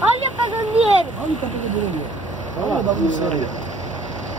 Olha pagando dinheiro. Olha o que tá pegando dinheiro ali. Olha dá bagunça aí.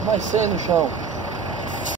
Mais no chão.